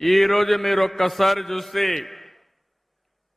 ఈరోజు మీరు ఒక్కసారి చూస్తే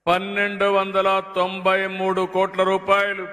పన్నెండు వందల తొంభై మూడు కోట్ల రూపాయలు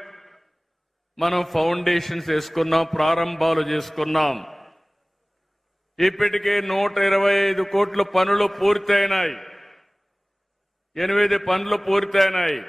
మనం ఫౌండేషన్స్ వేసుకున్నాం ప్రారంభాలు చేసుకున్నాం. ఇప్పటికే నూట ఇరవై ఐదు కోట్ల పనులు పూర్తయినాయి. ఎనిమిది పనులు పూర్తయినాయి.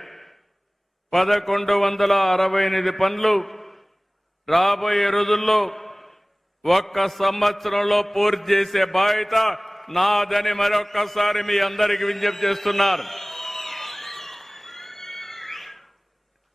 పదకొండు వందల అరవై ఎనిమిది పనులు రాబోయే రోజుల్లో ఒక్క సంవత్సరంలో పూర్తి చేసే బాధ్యత నాదని మరొక్కసారి మీ అందరికి విజ్ఞప్తి చేస్తున్నారు.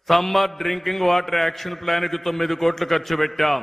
సమ్మర్ డ్రింకింగ్ వాటర్ యాక్షన్ ప్లాన్కి తొమ్మిది కోట్లు ఖర్చు పెట్టాం.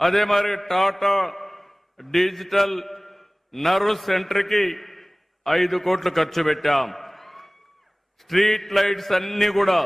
అదే మరి టాటా డిజిటల్ నర్వ్ సెంటర్కి ఐదు కోట్లు ఖర్చు పెట్టాం. స్ట్రీట్ లైట్స్ అన్ని కూడా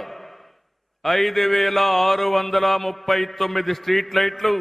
ఐదు వేల ఆరు వందల ముప్పై తొమ్మిది స్ట్రీట్ లైట్లు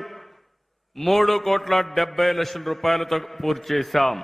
మూడు కోట్ల డెబ్బై లక్షల రూపాయలతో పూర్తి చేశాం.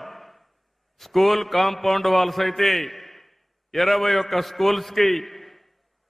స్కూల్ కాంపౌండ్ వాల్స్ అయితే ఇరవై ఒక్క స్కూల్స్కి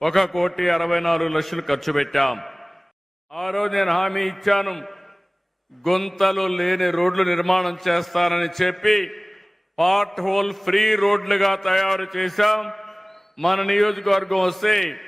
ఒక కోటి అరవై నాలుగు లక్షలు ఖర్చు పెట్టాం. ఆ రోజు నేను హామీ ఇచ్చాను. గుంతలు లేని రోడ్లు నిర్మాణం చేస్తానని చెప్పి పార్ట్ హోల్ ఫ్రీ రోడ్లుగా తయారు చేశాం. మన నియోజకవర్గం వస్తే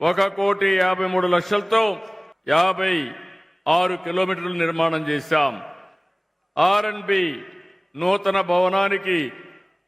ఒక కోటి యాభై మూడు లక్షలతో యాభై ఆరు కిలోమీటర్లు నిర్మాణం చేశాం. ఆర్ అండ్ బి నూతన భవనానికి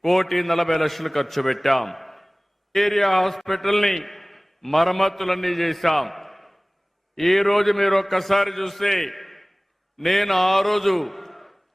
కోటి నలభై లక్షలు ఖర్చు పెట్టాం. ఏరియా హాస్పిటల్ని మరమ్మతులన్నీ చేశాం. ఈ రోజు మీరు ఒక్కసారి చూస్తే నేను ఆ రోజు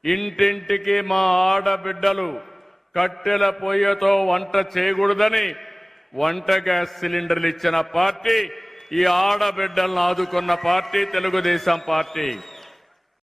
ఇంటింటికి మా ఆడబిడ్డలు కట్టెల పొయ్యతో వంట చేయకూడదని వంట గ్యాస్ సిలిండర్లు ఇచ్చిన పార్టీ ఈ ఆడబిడ్డలను ఆదుకున్న పార్టీ తెలుగుదేశం పార్టీ.